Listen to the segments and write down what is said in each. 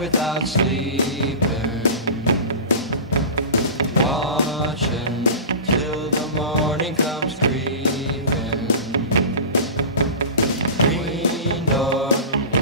without sleeping, watching till the morning comes creeping. Green door,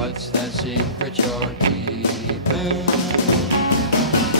what's that secret you're keeping?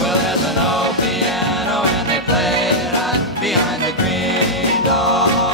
Well, there's an old piano and they play it right behind the green door.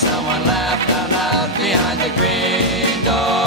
someone laughed out loud behind the green door.